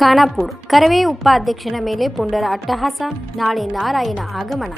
ಖಾನಾಪುರ್, ಕರವೇ ಉಪಾಧ್ಯಕ್ಷನ ಮೇಲೆ ಪುಂಡರ ಅಟ್ಟಹಾಸ, ನಾಳೆ ನಾರಾಯಣ ಆಗಮನ.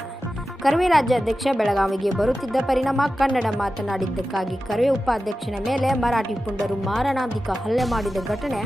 ಕರವೇ ರಾಜ್ಯಾಧ್ಯಕ್ಷ ಬೆಳಗಾವಿಗೆ ಬರುತ್ತಿದ್ದ ಪರಿಣಾಮ, ಕನ್ನಡ ಮಾತನಾಡಿದ್ದಕ್ಕಾಗಿ ಕರವೇ ಉಪಾಧ್ಯಕ್ಷನ ಮೇಲೆ ಮರಾಠಿ ಪುಂಡರು ಮಾರಣಾಂತಿಕ ಹಲ್ಲೆ ಮಾಡಿದ ಘಟನೆ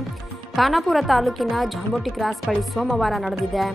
ಖಾನಾಪುರ ತಾಲೂಕಿನ ಜಾಂಬೋಟಿ ಕ್ರಾಸ್ ಬಳಿ ಸೋಮವಾರ ನಡೆದಿದೆ.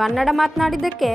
ಕನ್ನಡ ಮಾತನಾಡಿದ್ದಕ್ಕೆ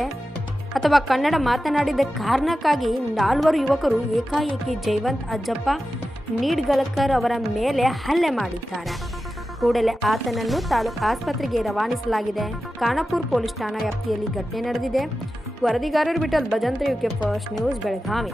ಅಥವಾ ಕನ್ನಡ ಮಾತನಾಡಿದ ಕಾರಣಕ್ಕಾಗಿ ನಾಲ್ವರು ಯುವಕರು ಏಕಾಏಕಿ ಜೈವಂತ್ ಅಜ್ಜಪ್ಪ ನೀಡ್ಗಲಕರ್ ಅವರ ಮೇಲೆ ಹಲ್ಲೆ ಮಾಡಿದ್ದಾರೆ. ಕೂಡಲೇ ಆತನನ್ನು ತಾಲೂಕು ಆಸ್ಪತ್ರೆಗೆ ರವಾನಿಸಲಾಗಿದೆ. ಖಾನಾಪುರ್ ಪೊಲೀಸ್ ಠಾಣಾ ವ್ಯಾಪ್ತಿಯಲ್ಲಿ ಘಟನೆ ನಡೆದಿದೆ. ವರದಿಗಾರರು Bittal Bhajantri UK first news Belagavi.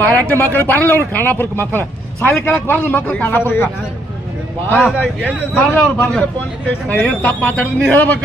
ಮಾರಾಟ ಮರಾಠಿ ಮಕ್ಕಳು ಬರಲ್ಲ ಅವ್ರು ಖಾನಾಪುರಕ್ಕೆ ಮಕ್ಕಳ ಸಾಲಿ ಕೇಳಕ್ ಬರಲ್ಲ ಮಕ್ಕಳು ಖಾನಾಪುರಕ್ಕೆ ಏನ್ ತಪ್ಪು ಮಾತಾಡಿದ್ ನೀ ಹೇಳ್ಬೇಕ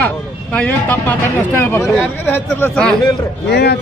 ನಾ ಏನ್ ತಪ್ಪು ಮಾತಾಡಿದ್ ಅಷ್ಟೇ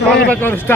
ಹೇಳ್ಬೇಕು ಅವ್ರು ಇಷ್ಟ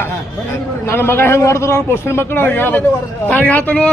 ನನ್ನ ಮಗ ಹೆಂಗ್ ಹೊಡೆದ್ರು ಅವ್ರು ಮುಸ್ಲಿಂ ಮಕ್ಕಳು ಅವ್ರಿಗೆ ಹೇಳ್ಬೇಕು ನಾನು ಹೇಳ್ತಾನು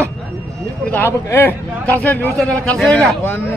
ಇದು ಏ ಕರ್ಸ ನ್ಯೂಸ್ ಎಲ್ಲ ಕರ್ಸ ಈಗ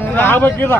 ಇದು ಆಗ್ಬೇಕು ಇದು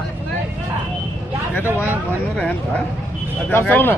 ಕರ್ಸವ್ನ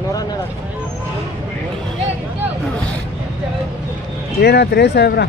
ಏನಾತ್ರಿ ಸಾಹೇಬ್ರ?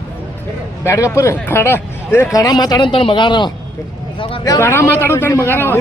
ಬ್ಯಾಡ್ಗಪ್ಪ ರೀ, ಕನ್ನಡ. ಏ, ಕನ್ನಡ ಮಾತಾಡಂತ ಮಗಾರ ಅವ. ಮಾತಾಡೋ ತನ್ನ ಮಗಾರ ಅವ.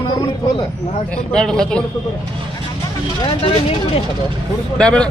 ಬ್ಯಾಡ ಹತ್ರ. ಬ್ಯಾ- ಬ್ಯಾಡ.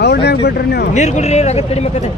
ಅವ್ರನ್ಯಾಗ ಬಿಟ್ರಿ ನೀವು ನೀರು ಕುಡ್ರಿ ರಗತ್ ಕಡಿಮೆ ಆಕತೆ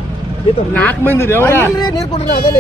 ನಾಲ್ಕು ಮಂದಿ ರೀ ಅವ್ರ ನೀರು ಕುಡ್ರಿ ಅದೇ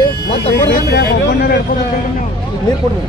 ಒಬ್ಬಣ್ಣರ ಹಿಡ್ಕೊಬೇಕಲ್ರಿ ನೀವು ನೀರು ಕುಡ್ರಿ.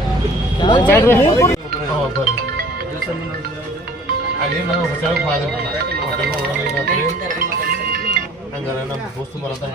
ಹಂಗಾರೆ ನಮ್ಮ ದೋಸ್ತು ಬರತ್ತಾರ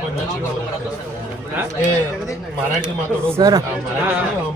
ಮರಾಠಿ ಮಾತಾಡೋ ಸರ್.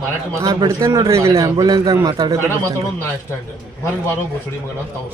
ಮರಾಠಿ ಹಾ. ಬಿಡ್ತೇನೆ ನೋಡ್ರಿ ಈಗ ಇಲ್ಲಿ ಆಂಬುಲೆನ್ಸ್ದಾಗ ಮಾತಾಡೋದು ಮಾತಾಡೋದು ನಾ ಇಷ್ಟ ಅಂದೆ. ಹೊರಗೆ ಬಾರೋ ಬೋಸಡಿ ಮಗನ ಅಂತ ಅವ್ರು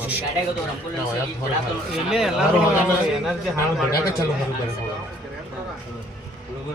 ನಾವು ಎನರ್ಜಿ ಚಲೋ ಹೊರಗೆ ಬೇರೆ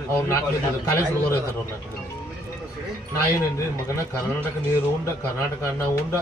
ಅವ್ರು ನಾಲ್ಕು ಕಾಲೇಜ್ ಹುಡುಗರು ಇದ್ದಾರೆ ಅವ್ರು ನಾಲ್ಕು ನಾ ಏನೇನ್ರಿ ಮಗನ ಕರ್ನಾಟಕ ನೀರು ಉಂಡ ಕರ್ನಾಟಕ ಅನ್ನ ಉಂಡ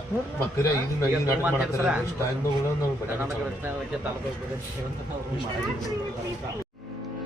ಮಕ್ಕಳ ಇದನ್ನ ಈ ನಾಟಕ ಮಾಡ್ತಾರೆ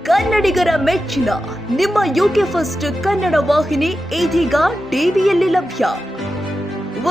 ಕನ್ನಡಿಗರ ಮೆಚ್ಚಿನ ನಿಮ್ಮ ಯುಕೆ ಫಸ್ಟ್ ಕನ್ನಡ ವಾಹಿನಿ ಇದೀಗ ಟಿವಿಯಲ್ಲಿ ಲಭ್ಯ.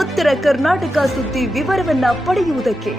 ಉತ್ತರ ಕರ್ನಾಟಕ ಸುದ್ದಿ ವಿವರವನ್ನ ಪಡೆಯುವುದಕ್ಕೆ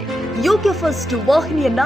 ಯುಕೆ ಫಸ್ಟ್ ವಾಹಿನಿಯನ್ನ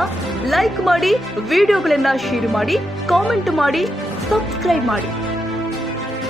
ಲೈಕ್ ಮಾಡಿ ವಿಡಿಯೋಗಳನ್ನ ಶೇರ್ ಮಾಡಿ ಕಾಮೆಂಟ್ ಮಾಡಿ ಸಬ್ಸ್ಕ್ರೈಬ್ ಮಾಡಿ.